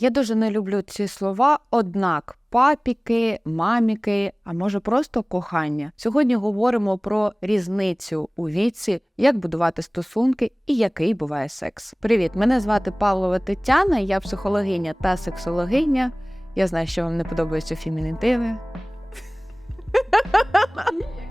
Я дуже не люблю ці слова, однак папіки, маміки, а може просто кохання. Сьогодні говоримо про різницю у віці, як будувати стосунки і який буває секс. Привіт, мене звати Павлова Тетяна, я психологиня та сексологиня. Я знаю, що вам не подобаються фемінітиви.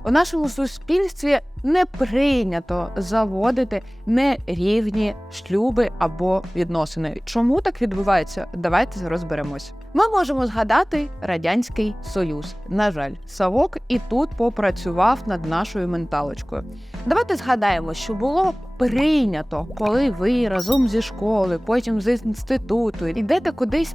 У нашому суспільстві не прийнято заводити нерівні шлюби або відносини. Чому так відбувається? Давайте розберемось. Ми можемо згадати радянський союз. На жаль, Савок і тут попрацював над нашою менталочкою. Давайте згадаємо, що було прийнято, коли ви разом зі школи, потім з інституту йдете кудись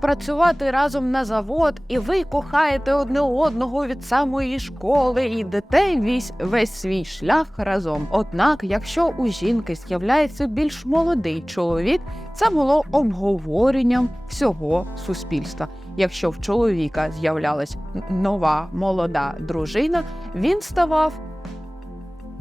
працювати разом на завод, і ви кохаєте одне одного від самої школи, і йдете весь, весь свій шлях разом. Однак, якщо у жінки з'являється більш молодий чоловік, це було обговоренням всього суспільства. Якщо в чоловіка з'являлась нова молода дружина, він ставав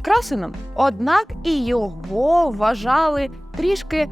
красеним. Однак і його вважали трішки,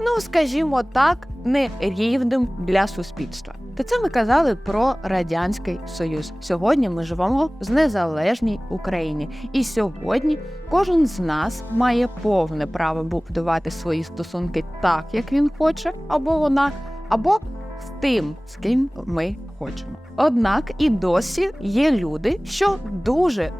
ну скажімо так, нерівним для суспільства. Та це ми казали про радянський союз. Сьогодні ми живемо в незалежній Україні, і сьогодні кожен з нас має повне право будувати свої стосунки так, як він хоче, або вона, або з тим, з ким ми хочемо. Однак і досі є люди, що дуже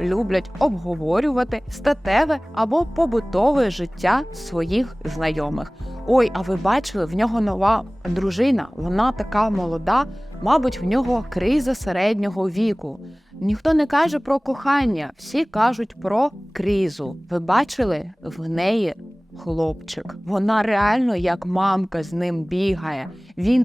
люблять обговорювати статеве або побутове життя своїх знайомих. Ой, а ви бачили, в нього нова дружина, вона така молода, мабуть, в нього криза середнього віку. Ніхто не каже про кохання, всі кажуть про кризу. Ви бачили в неї хлопчик. Вона реально як мамка з ним бігає. Він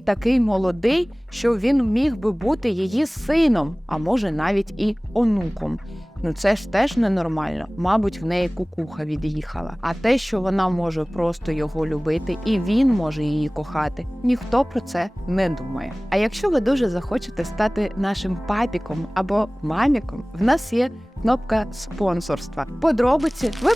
такий молодий, що він міг би бути її сином, а може навіть і онуком. Ну це ж теж ненормально. Мабуть, в неї кукуха від'їхала. А те, що вона може просто його любити, і він може її кохати, ніхто про це не думає. А якщо ви дуже захочете стати нашим папіком або маміком, в нас є кнопка спонсорства. Подробиці ви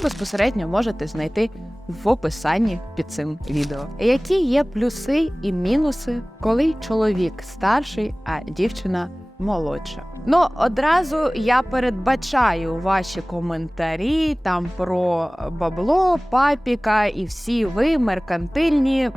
безпосередньо можете знайти в описанні під цим відео. Які є плюси і мінуси, коли чоловік старший, а дівчина молодша? Ну, одразу я передбачаю ваші коментарі там про бабло, папіка і всі ви меркантильні.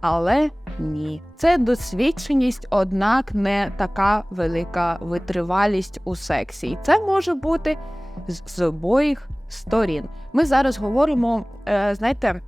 Але ні, це досвідченість, однак не така велика витривалість у сексі. І це може бути з, з обоїх сторін. Ми зараз говоримо, е, знаєте,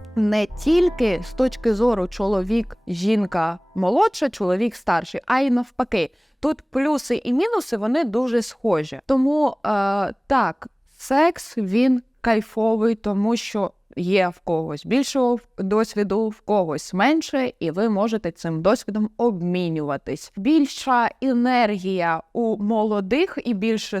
не тільки з точки зору чоловік, жінка молодша, чоловік старший, а й навпаки. Тут плюси і мінуси вони дуже схожі. Тому е, так, секс він кайфовий, тому що є в когось більше досвіду, в когось менше, і ви можете цим досвідом обмінюватись. Більша енергія у молодих і більше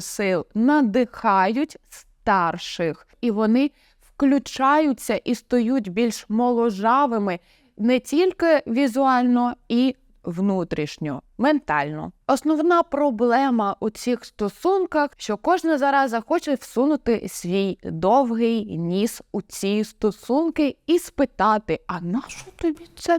сил надихають старших, і вони включаються і стають більш моложавими не тільки візуально і внутрішньо, ментально. Основна проблема у цих стосунках, що кожна зараза хоче всунути свій довгий ніс у ці стосунки і спитати: а на що тобі це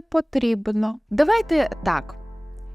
потрібно? Давайте так.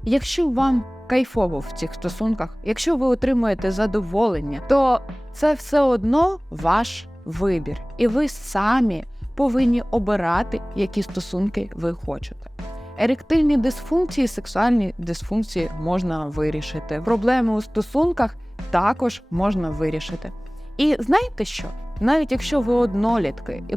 Якщо вам кайфово в цих стосунках, якщо ви отримуєте задоволення, то це все одно ваш вибір, і ви самі повинні обирати, які стосунки ви хочете. Еректильні дисфункції, сексуальні дисфункції можна вирішити. Проблеми у стосунках також можна вирішити. І знаєте що? Навіть якщо ви однолітки і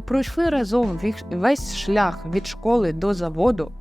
пройшли разом весь шлях від школи до заводу,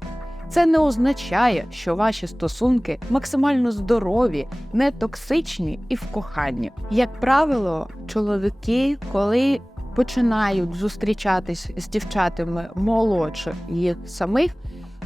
це не означає, що ваші стосунки максимально здорові, не токсичні і в коханні. Як правило, чоловіки, коли починають зустрічатись з дівчатами молодших їх самих,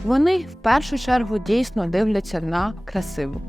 вони в першу чергу дійсно дивляться на красиву.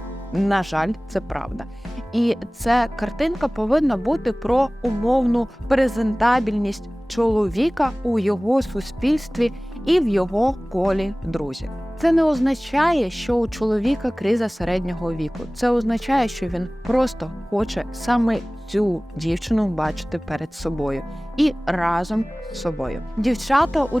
На жаль, це правда. І ця картинка повинна бути про умовну презентабельність чоловіка у його суспільстві і в його колі друзів. Це не означає, що у чоловіка криза середнього віку. Це означає, що він просто хоче саме цю дівчину бачити перед собою і разом з собою. Дівчата у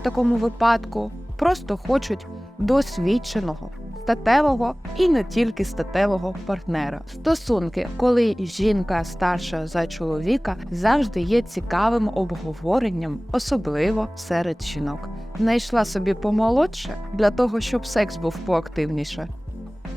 такому випадку просто хочуть досвідченого, статевого і не тільки статевого партнера. Стосунки, коли жінка старша за чоловіка, завжди є цікавим обговоренням, особливо серед жінок. Знайшла собі помолодше для того, щоб секс був поактивніше.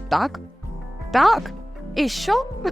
Так? Так. І що?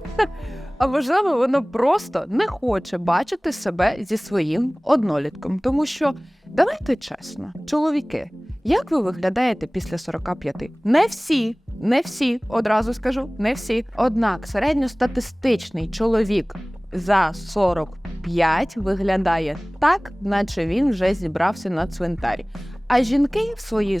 А можливо, воно просто не хоче бачити себе зі своїм однолітком. Тому що давайте чесно, чоловіки, як ви виглядаєте після 45? Не всі, не всі, одразу скажу, не всі. Однак середньостатистичний чоловік за 45 виглядає так, наче він вже зібрався на цвинтарі. А жінки в свої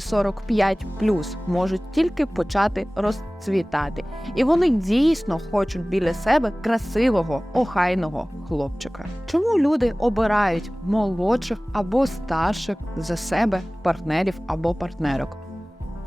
45 плюс можуть тільки почати розцвітати. І вони дійсно хочуть біля себе красивого, охайного хлопчика. Чому люди обирають молодших або старших за себе партнерів або партнерок?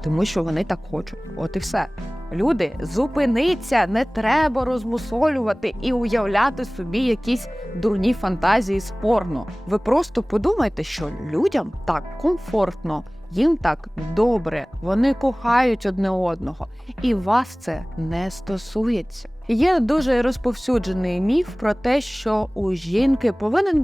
Тому що вони так хочуть. От і все. Люди, зупиниться, не треба розмусолювати і уявляти собі якісь дурні фантазії з порно. Ви просто подумайте, що людям так комфортно, їм так добре, вони кохають одне одного, і вас це не стосується. Є дуже розповсюджений міф про те, що у жінки повинен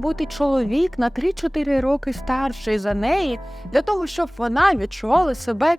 бути чоловік на 3-4 роки старший за неї, для того, щоб вона відчувала себе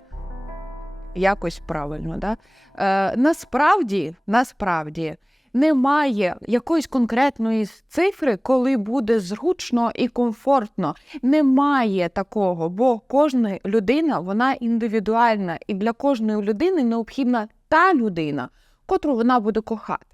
якось правильно. Да? Е, насправді, насправді немає якоїсь конкретної цифри, коли буде зручно і комфортно. Немає такого, бо кожна людина вона індивідуальна, і для кожної людини необхідна та людина, котру вона буде кохати.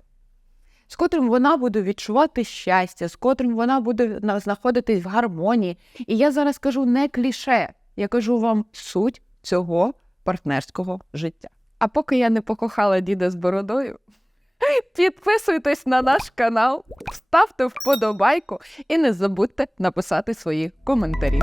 З котрим вона буде відчувати щастя, з котрим вона буде знаходитись в гармонії. І я зараз кажу не кліше, я кажу вам суть цього партнерського життя. А поки я не покохала діда з бородою, підписуйтесь на наш канал, ставте вподобайку і не забудьте написати свої коментарі.